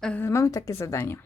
E, Mamy takie zadanie.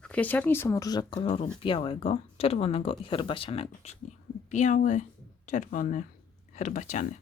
W kwiaciarni są róże koloru białego, czerwonego i herbacianego, czyli biały, czerwony, herbaciany.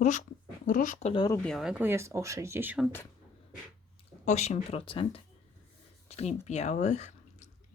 Róż, róż koloru białego jest o 68%, czyli białych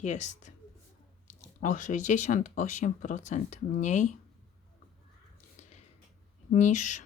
jest o 68% mniej niż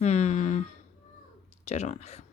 mm, czerwonych.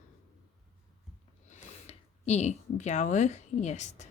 I białych jest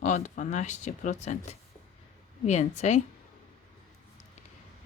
o 12% więcej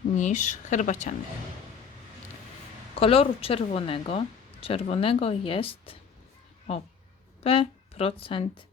niż herbacianych. Koloru czerwonego, czerwonego jest o P procent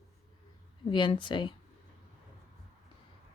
więcej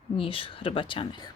niż herbacianych.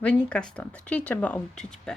Wynika stąd, czyli trzeba obliczyć P.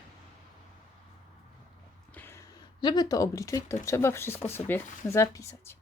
Żeby to obliczyć, to trzeba wszystko sobie zapisać.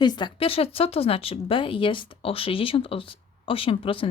Więc tak, pierwsze, co to znaczy? B jest o 68%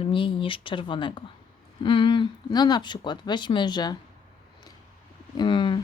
mniej niż czerwonego. Mm, no na przykład weźmy, że mm,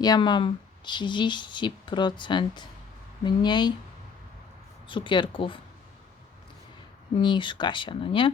ja mam 30% mniej cukierków niż Kasia, no nie?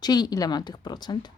Czyli ile mam tych procent?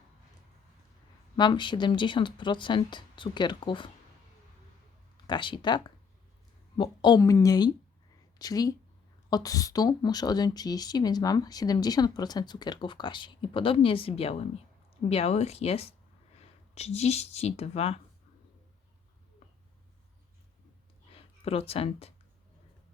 Mam 70% cukierków Kasi, tak? Bo o mniej, czyli od 100 muszę odjąć 30, więc mam 70% cukierków Kasi. I podobnie jest z białymi. Białych jest 32%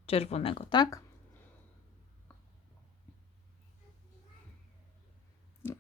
czerwonego, tak?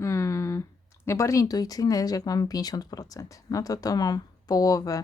Mm, najbardziej intuicyjne jest, jak mamy 50%. No to to mam połowę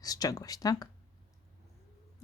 z czegoś, tak?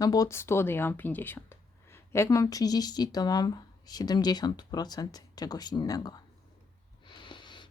No bo od 100 odjęłam 50. Jak mam 30, to mam 70% czegoś innego.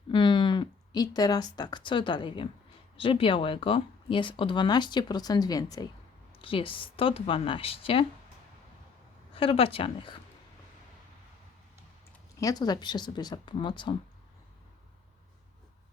Mm, I teraz tak, co dalej wiem? Że białego jest o 12% więcej. Czyli jest 112 herbacianych. Ja to zapiszę sobie za pomocą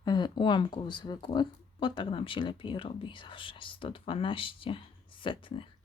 y, ułamków zwykłych, bo tak nam się lepiej robi zawsze. 112 setnych.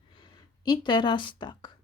I teraz tak.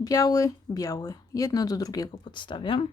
Biały, biały. Jedno do drugiego podstawiam.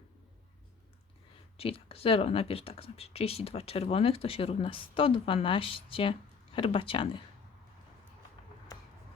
Czyli tak, 0, najpierw tak, napiszę 32 czerwonych, to się równa 112 herbacianych.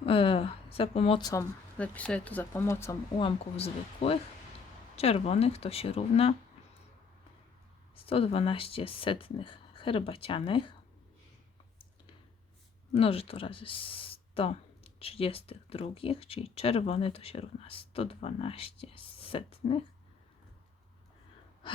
E, za pomocą, zapisuję to za pomocą ułamków zwykłych. Czerwonych to się równa 112 setnych herbacianych. Mnożę to razy 132, czyli czerwony to się równa 112 setnych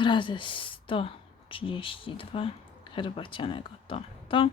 razy 132 herbacianego to to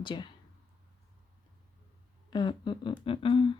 gdzie y, y, y, y, y.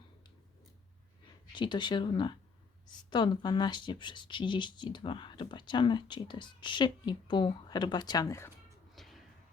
czyli to się równa 112 przez 32 herbaciane, czyli to jest 3,5 herbacianych.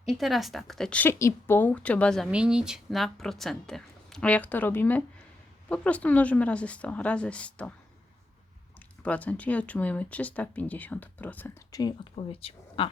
I teraz tak, te 3,5 trzeba zamienić na procenty. A jak to robimy? Po prostu mnożymy razy 100, razy 100 procent, czyli otrzymujemy 350%, czyli odpowiedź A.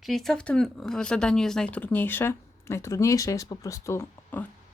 Czyli co w tym zadaniu jest najtrudniejsze? Najtrudniejsze jest po prostu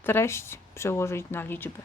treść przełożyć na liczbę.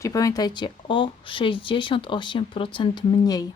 Czyli pamiętajcie, o 68% mniej.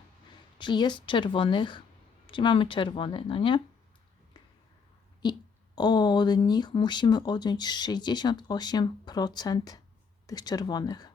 Czyli jest czerwonych, czyli mamy czerwony, no nie? Od nich musimy odjąć 68% tych czerwonych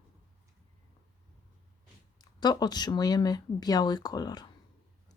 to otrzymujemy biały kolor.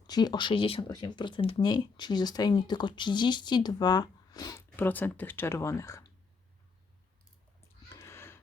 Czyli o 68% mniej, czyli zostaje mi tylko 32% tych czerwonych.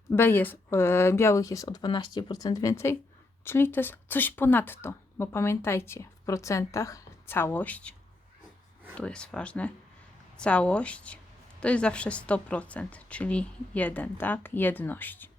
B jest, e, białych jest o 12% więcej, czyli to jest coś ponadto, bo pamiętajcie, w procentach całość, tu jest ważne, całość to jest zawsze 100%, czyli 1, tak? Jedność.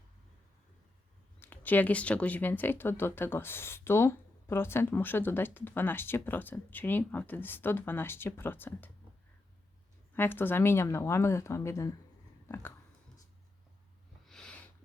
Czyli jak jest czegoś więcej, to do tego 100% muszę dodać te 12%, czyli mam wtedy 112%. A jak to zamieniam na ułamek, no to mam jeden, tak.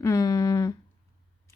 Mm.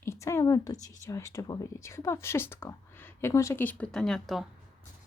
I co ja bym tu Ci chciała jeszcze powiedzieć? Chyba wszystko. Jak masz jakieś pytania, to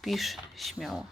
pisz śmiało.